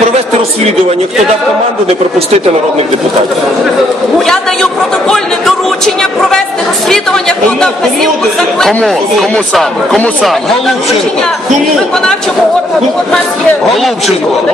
провести розслідування, хто дав команду не пропустити народних депутатів. Розслідування, хто дав вказівку закликати. Кому? Кому саме? Кому саме? Я дав доручення виконавчому органу. От у нас є Голубченко.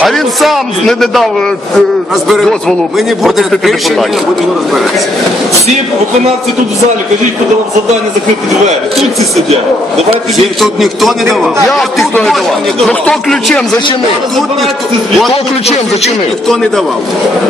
А він сам не, не дав е, е, дозволу Ми не будемо пропустити рішення, депутатів. будемо розбиратися. Всі виконавці тут в залі, кажіть, хто давав завдання закрити двері. Тут ці сидять. Давайте Їм тут ніхто не давав. Як Тут ніхто не давав? ніхто Ну хто ключем зачинив? Тут ніхто, Хто тут ключем зачинив? Ніхто не давав.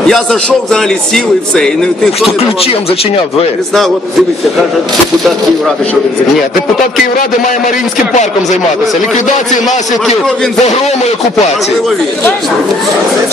Я зайшов взагалі, сів і все. І ніхто Хто не давав. ключем зачиняв двері? Не знаю, от дивіться, каже депутат Київради, що він зачинив. Ні, депутат Київради має Маріїнським парком займатися. Ліквідації наслідків погрому і окупації.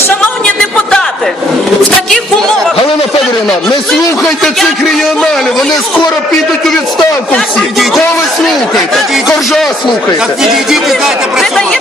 Шановні депутати, в таких умовах Галина Федорівна, не слухайте цих регіоналів, вони скоро підуть у відставку всі. Кого ви слухаєте? Коржа Так слухаєте. підійдіть і дайте ви працювати.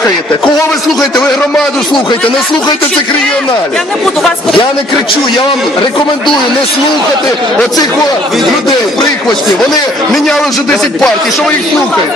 Слухаєте? Кого ви слухаєте? Ви громаду слухаєте, не слухайте цих регіоналів. Я не буду вас Я не кричу, я вам рекомендую не слухати оцих о, людей, прихвостнів. Вони міняли вже 10 партій. Що ви їх слухаєте?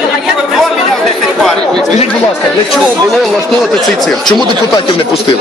Скажіть, будь ласка, для чого було влаштовувати цей цирк? Чому депутатів не пустили?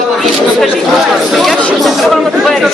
Скажіть, я ще закривала двері.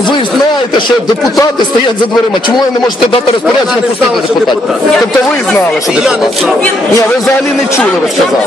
Ви знаєте, що депутати стоять за дверима. Чому ви не можете дати розпорядження пустити депутатів? Тобто ви знали, що депутати? Ні, ви взагалі не чули, ви сказали.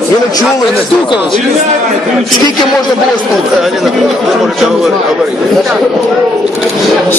Ви не чули, не слухали. Скільки можна було слухати?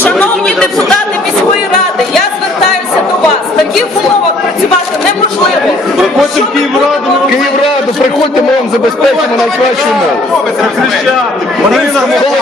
Шановні депутати міської ради, я звертаюся до вас. В таких умовах працювати неможливо. Приходьте в Київраду, Київраду, приходьте, ми вам забезпечимо найкращу зберемося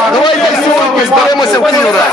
в Київраді.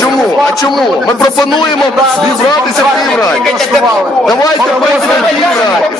Чому? А чому? Ми пропонуємо зібратися в Київраді. Давайте працюємо в Київраді.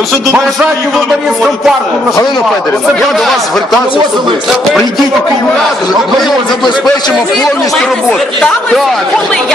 Ви вже до нас в парку. Галина Федорівна, я до вас звертався особисто. Прийдіть у Київраду, ми вам забезпечимо повністю роботу. Так,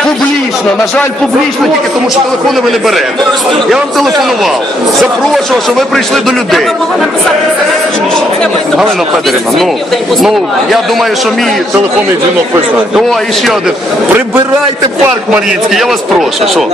публічно, на жаль, публічно, тільки тому що телефони ви не берете. Я вам телефонував, запрошував, щоб ви прийшли до людей. Могла написати SMS, що це ви до Галина Федорівна, ну, ну я думаю, що мій телефонний дзвінок ви знаєте. О, і ще один. Прибирайте парк Мар'їнський, я вас прошу. Що?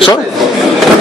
Що?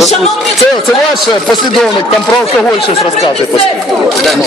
Шановні Це, це ваш е, послідовник, там про алкоголь щось розказує постійно. Чому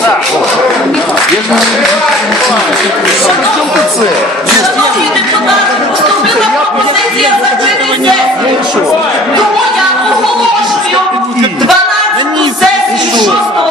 це? Шановні депутати, поступила пропозиція закрити сесію. Тому я оголошую 12 сесію 6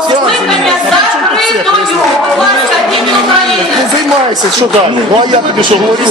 скликання закритою. Будь ласка, України. Ти займайся, що далі? Ну а я тобі що говорю?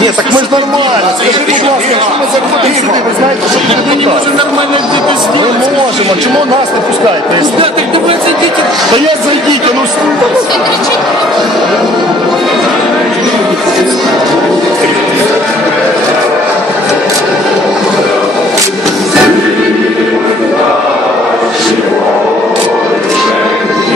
Ні, так ми ж нормально. Скажи, будь ласка, якщо ми заходимо сюди, ви знаєте, що буде депутат?